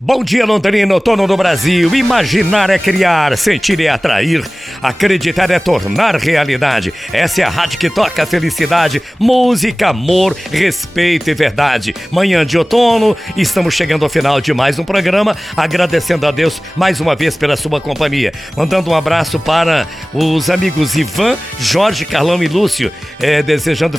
Bom dia, Londrina, outono do Brasil. Imaginar é criar, sentir é atrair, acreditar é tornar realidade. Essa é a rádio que toca felicidade, música, amor, respeito e verdade. Manhã de outono, estamos chegando ao final de mais um programa, agradecendo a Deus mais uma vez pela sua companhia. Mandando um abraço para os amigos Ivan, Jorge, Carlão e Lúcio, é, desejando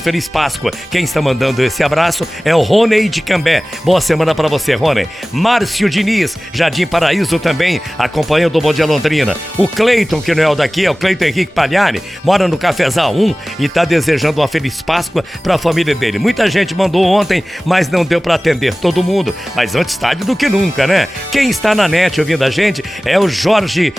Feliz Páscoa. Quem está mandando esse abraço é o Rony de Cambé. Boa semana para você, Rony. Márcio Diniz, Jardim Paraíso também, acompanhando o Bom Dia Londrina. O Cleiton, que não é o daqui, é o Cleiton Henrique Palhani, mora no Cafezal 1 e tá desejando uma feliz Páscoa para a família dele. Muita gente mandou ontem, mas não deu para atender todo mundo. Mas antes tarde do que nunca, né? Quem está na net ouvindo a gente é o Jorge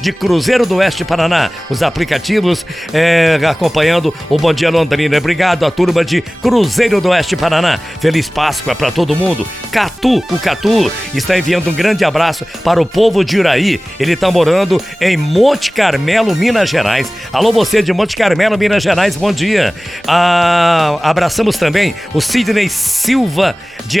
de Cruzeiro do Oeste Paraná. Os aplicativos é, acompanhando o Bom Dia Londrina. Obrigado à turma de Cruzeiro do Oeste Paraná. Feliz Páscoa para todo mundo. Catu, o Catu, está enviando um grande abraço para o povo de Uraí. Ele está morando em Monte Carmelo, Minas Gerais. Alô, você de Monte Carmelo, Minas Gerais, bom dia. Ah, abraçamos também o Sidney Silva de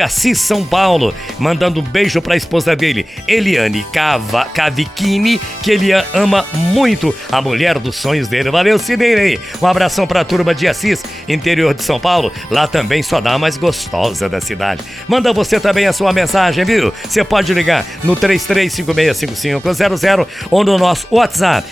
Assis, São Paulo, mandando um beijo para a esposa dele, Eliane Cava, Cavicini, que ele ama muito, a mulher dos sonhos dele. Valeu, Sidney. Um abração para a turma de Assis, interior de São Paulo. Lá também só dá a mais gostosa da cidade. Manda você também a sua mensagem, viu? Você pode ligar no 33565500 ou no nosso WhatsApp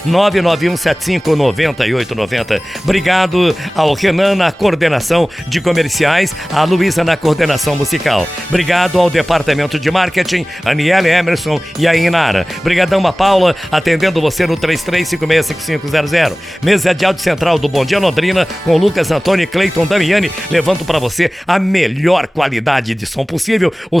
991759890. Obrigado ao Renan na coordenação de comerciais, a Luísa na coordenação musical. Obrigado ao departamento de marketing, Aniele Emerson e a Inara. Obrigadão a Paula atendendo você no 33565500. Mesa de áudio central do Bom Dia Londrina com Lucas Antônio e Cleiton Damiani, levando para você a melhor qualidade de som possível, o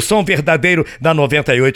som verdadeiro da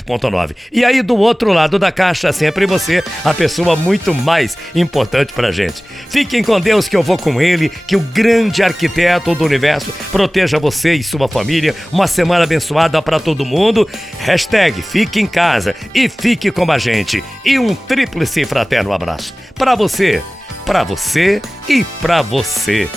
98.9. E aí do outro lado da caixa, sempre você, a pessoa muito mais importante pra gente. Fiquem com Deus que eu vou com ele, que o grande arquiteto do universo proteja você e sua família. Uma semana abençoada para todo mundo. Hashtag fique em casa e fique com a gente. E um tríplice fraterno abraço para você, para você e para você,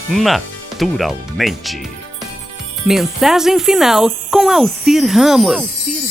naturalmente. Mensagem final com Alcir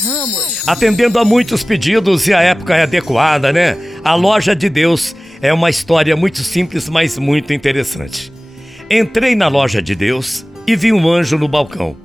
Ramos. Atendendo a muitos pedidos e a época é adequada, né? A Loja de Deus é uma história muito simples, mas muito interessante. Entrei na Loja de Deus e vi um anjo no balcão.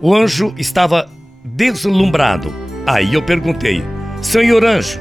O anjo estava deslumbrado. Aí eu perguntei: Senhor anjo,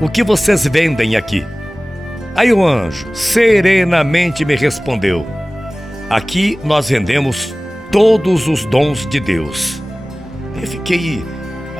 o que vocês vendem aqui? Aí o anjo serenamente me respondeu: Aqui nós vendemos todos os dons de Deus. Eu fiquei.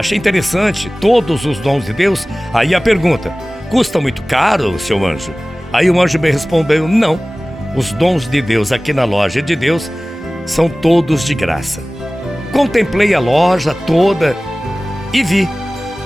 Achei interessante, todos os dons de Deus. Aí a pergunta: custa muito caro, seu anjo? Aí o anjo me respondeu: não. Os dons de Deus aqui na loja de Deus são todos de graça. Contemplei a loja toda e vi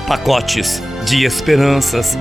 pacotes de esperanças,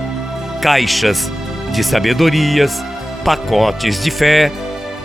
caixas de sabedorias, pacotes de fé,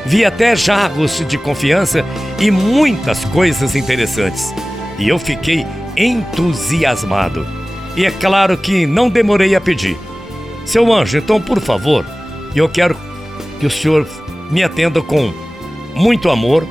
vi até jarros de confiança e muitas coisas interessantes. E eu fiquei entusiasmado. E é claro que não demorei a pedir. Seu anjo, então, por favor, eu quero que o senhor me atenda com muito amor,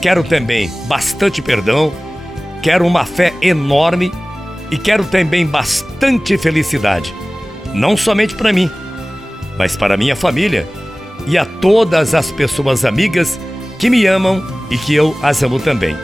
quero também bastante perdão, quero uma fé enorme e quero também bastante felicidade. Não somente para mim, mas para minha família e a todas as pessoas amigas que me amam e que eu as amo também.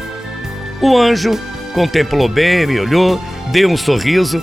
O anjo contemplou bem, me olhou, deu um sorriso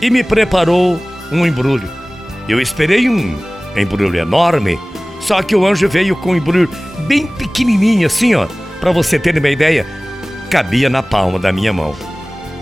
e me preparou um embrulho. Eu esperei um embrulho enorme, só que o anjo veio com um embrulho bem pequenininho assim, ó, para você ter uma ideia, cabia na palma da minha mão.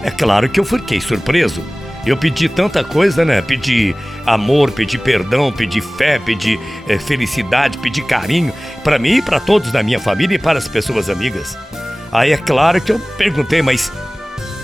É claro que eu fiquei surpreso. Eu pedi tanta coisa, né? Pedi amor, pedi perdão, pedi fé, pedi é, felicidade, pedi carinho para mim e para todos da minha família e para as pessoas amigas. Aí é claro que eu perguntei, mas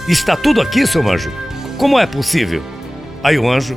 está tudo aqui, seu anjo? Como é possível? Aí o anjo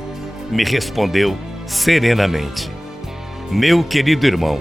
me respondeu serenamente: Meu querido irmão,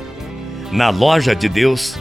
na loja de Deus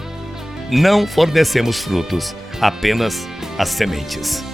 não fornecemos frutos, apenas as sementes.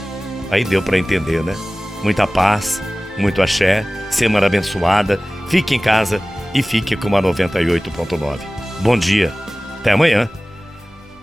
Aí deu para entender, né? Muita paz, muito axé, semana abençoada. Fique em casa e fique com a 98.9. Bom dia, até amanhã.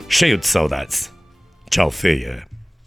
Cheio de saudades. Tchau, feia.